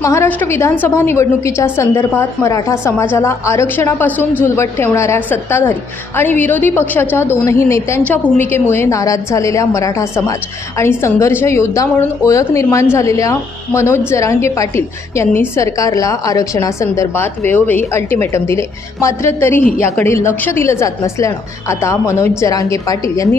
महाराष्ट्र विधानसभा निवडणुकीच्या संदर्भात मराठा समाजाला आरक्षणापासून झुलवत ठेवणाऱ्या सत्ताधारी आणि विरोधी पक्षाच्या दोनही नेत्यांच्या भूमिकेमुळे नाराज झालेल्या मराठा समाज आणि संघर्ष योद्धा म्हणून ओळख निर्माण झालेल्या मनोज जरांगे पाटील यांनी सरकारला आरक्षणासंदर्भात वेळोवेळी अल्टिमेटम दिले. मात्र तरीही याकडे लक्ष दिलं जात नसल्यानं आता मनोज जरांगे पाटील यांनी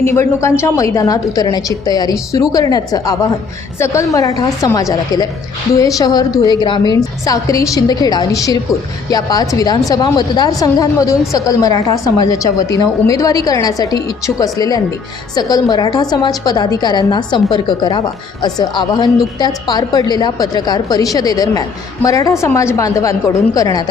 निवडणुकांच्या मैदानात उतरण्याची तयारी सुरू करण्याचं आवाहन सकल मराठा समाजाला केलं धुळे शहर धुळे ग्रामीण साक्री शिंदखेडा आणि शिरपूर या पाच विधानसभा मतदारसंघांमधून सकल मराठा समाजाच्या वतीनं उमेदवारी करण्यासाठी इच्छुक असलेल्यांनी सकल मराठा समाज पदाधिकाऱ्यांना संपर्क करावा असं आवाहन नुकत्याच पार पडलेल्या पत्रकार परिषदेदरम्यान मराठा समाज बांधवांकडून करण्यात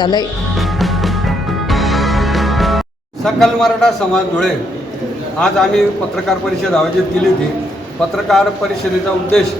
आलंय. सकल मराठा समाज धुळे आज आम्ही पत्रकार परिषद आयोजित केली होती. पत्रकार परिषदेचा उद्देश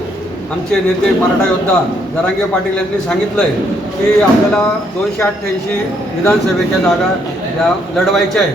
आमचे नेते मराठा योद्धा जरांगे पाटील यांनी सांगितलं आहे की आपल्याला दोनशे अठ्ठ्याऐंशी विधानसभेच्या जागा या लढवायच्या आहेत.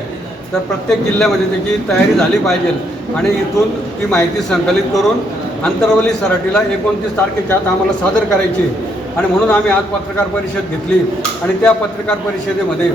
तर प्रत्येक जिल्ह्यामध्ये त्याची तयारी झाली पाहिजे आणि इथून ती माहिती संकलित करून आंतरवली सराटीला एकोणतीस तारखेच्या आत आम्हाला सादर करायची आणि म्हणून आम्ही आज पत्रकार परिषद घेतली आणि त्या पत्रकार परिषदेमध्ये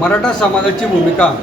मराठा समाजाची भूमिका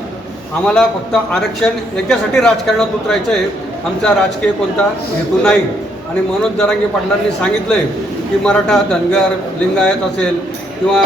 आम्हाला फक्त आरक्षण याच्यासाठी राजकारणात उतरायचं आहे आमचा राजकीय कोणता हेतू नाही. आणि मनोज जरांगे पाटलांनी सांगितलं आहे की मराठा धनगर लिंगायत असेल किंवा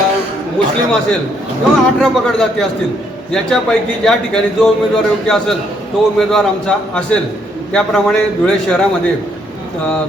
मुस्लिम असेल किंवा अठरा पकड जाती असतील याच्यापैकी ज्या ठिकाणी जो उमेदवार योग्य असेल तो उमेदवार आमचा असेल. त्याप्रमाणे धुळे शहरामध्ये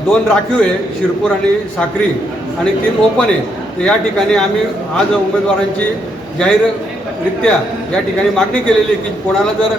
दोन राखीव आहे शिरपूर आणि साक्री आणि तीन ओपन आहे. तर या ठिकाणी आम्ही आज उमेदवारांची जाहीररित्या या ठिकाणी मागणी केलेली की कोणाला जर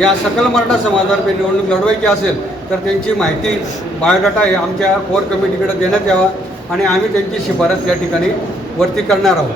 या सकल मराठा समाजातर्फे निवडणूक लढवायची असेल तर त्यांची माहिती बायोडाटा हे आमच्या कोर कमिटीकडे देण्यात यावा आणि आम्ही त्यांची शिफारस या ठिकाणी वरती करणार आहोत.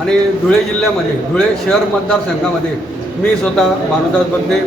आणि धुळे जिल्ह्यामध्ये धुळे शहर मतदारसंघामध्ये मी स्वतः भानुदास बंदे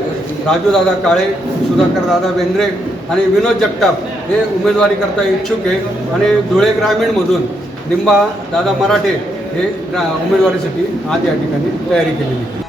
राजूदादा काळे सुधाकर दादा बेंद्रे आणि विनोद जगताप हे उमेदवारी करता इच्छुक आहे. आणि धुळे ग्रामीणमधून निंबा दादा मराठे हे ग्रा- उमेदवारीसाठी आज या ठिकाणी तयारी केलेली आहे.